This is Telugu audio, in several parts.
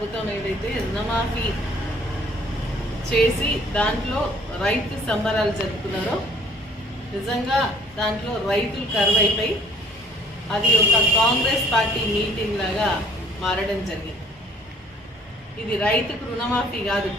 ప్రభుత్వం ఏదైతే రుణమాఫీ చేసి దాంట్లో రైతు సంబరాలు జరుపుకున్నారో నిజంగా దాంట్లో రైతులు కరువైపోయి అది ఒక కాంగ్రెస్ పార్టీ మీటింగ్ లాగా మారడం జరిగింది. ఇది రైతుకు రుణమాఫీ కాదు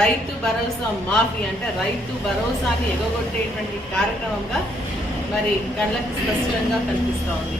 రైతు భరోసా మాఫీ అంటే రైతు భరోసాని ఎగగొట్టేటువంటి కార్యక్రమంగా మరి కళ్ళకు స్పష్టంగా కనిపిస్తూ ఉంది.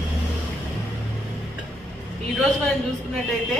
ఈరోజు మనం చూసుకున్నట్టయితే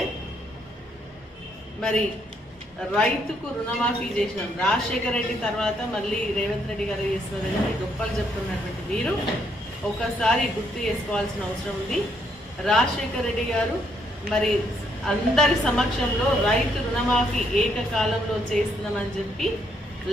మరి రైతుకు రుణమాఫీ చేసినాం. రాజశేఖర రెడ్డి తర్వాత మళ్ళీ రేవంత్ రెడ్డి గారు చేస్తున్నారని గొప్పలు చెప్తున్నటువంటి మీరు. ఒకసారి గుర్తు చేసుకోవాల్సిన అవసరం ఉంది. రాజశేఖర రెడ్డి గారు మరి అందరి సమక్షంలో రైతు రుణమాఫీ ఏకకాలంలో చేస్తున్నామని చెప్పి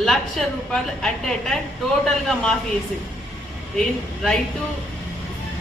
లక్ష రూపాయలు అట్ ఎ టైం టోటల్గా మాఫీ చేసింది. రైతు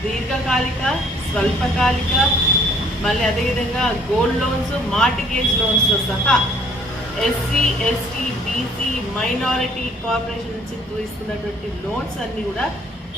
దీర్ఘకాలిక స్వల్పకాలిక మళ్ళీ అదేవిధంగా గోల్డ్ లోన్స్ మార్టిగేజ్ లోన్స్తో సహా SC ST BC minority corporation నుంచి తీసుకున్నటువంటి లోన్స్ అన్నీ కూడా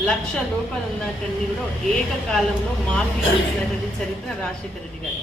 లక్ష రూపాయలు ఉన్నటువంటి కూడా ఏకకాలంలో మాఫీ చేసినటువంటి చరిత్ర రాజశేఖర రెడ్డి గారు.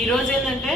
ఈరోజు ఏంటంటే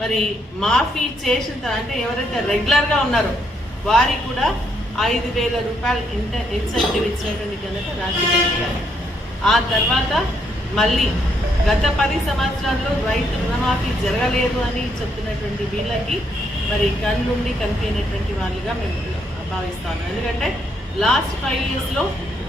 మరి మాఫీ చేసిన తర్వాత అంటే ఎవరైతే రెగ్యులర్గా ఉన్నారో వారికి కూడా ఐదు వేల రూపాయలు ఇంట ఇన్సెంటివ్ ఇచ్చినటువంటి కనుక రాజశేఖర రెడ్డి గారు. ఆ తర్వాత మళ్ళీ గత పది సంవత్సరాల్లో రైతు రుణమాఫీ జరగలేదు అని చెప్తున్నటువంటి వీళ్ళకి మరి కన్నుండి కనిపించినటువంటి వాళ్ళుగా మేము భావిస్తాను. ఎందుకంటే లాస్ట్ ఫైవ్ ఇయర్స్లో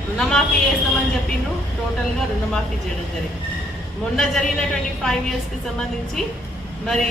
రుణమాఫీ చేస్తామని చెప్పిండ్రు. టోటల్గా రుణమాఫీ చేయడం జరిగింది. మొన్న జరిగినటువంటి ఫైవ్ ఇయర్స్కి సంబంధించి మరి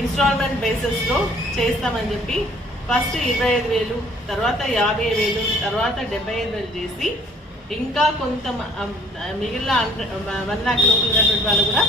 ఇన్స్టాల్మెంట్ బేసిస్లో చేస్తామని చెప్పి ఫస్ట్ ఇరవై ఐదు వేలు తర్వాత యాభై వేలు తర్వాత డెబ్బై ఐదు వేలు చేసి ఇంకా కొంత మిగిలిన వన్ ల్యాక్ లోపు ఉన్నటువంటి వాళ్ళు కూడా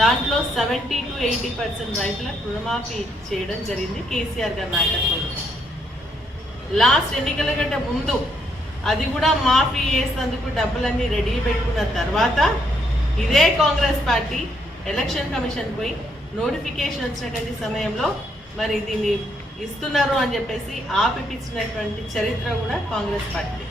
దాంట్లో సెవెంటీ టు ఎయిటీ పర్సెంట్ రైతులకు రుణమాఫీ చేయడం జరిగింది కేసీఆర్ గారి నాయకత్వంలో. లాస్ట్ ఎన్నికల కంటే ముందు అది కూడా మాఫీ చేసినందుకు డబ్బులన్నీ రెడీ పెట్టుకున్న తర్వాత ఇదే కాంగ్రెస్ పార్టీ ఎలక్షన్ కమిషన్ పోయి నోటిఫికేషన్ వచ్చినటువంటి సమయంలో మరి దీన్ని ఇస్తున్నారు అని చెప్పేసి ఆపిపించినటువంటి చరిత్ర కూడా కాంగ్రెస్ పార్టీ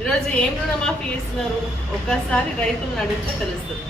ఈరోజు ఏం రుణమాఫీ ఇస్తున్నారు ఒక్కసారి రైతులను అడిగితే తెలుస్తుంది.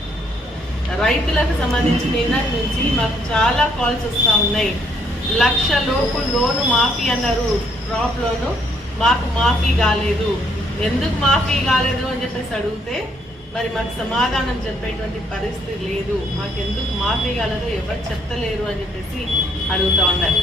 రైతులకు సంబంధించి నిన్నటి నుంచి మాకు చాలా కాల్స్ వస్తూ ఉన్నాయి. లక్ష లోపు లోను మాఫీ అన్నారు. క్రాప్ లోను మాకు మాఫీ కాలేదు. ఎందుకు మాఫీ కాలేదు అని చెప్పేసి అడిగితే మరి మాకు సమాధానం చెప్పేటువంటి పరిస్థితి లేదు. మాకు ఎందుకు మాఫీ కాలేదో? ఎవరు చెప్తలేరు అని చెప్పేసి అడుగుతా ఉన్నారు.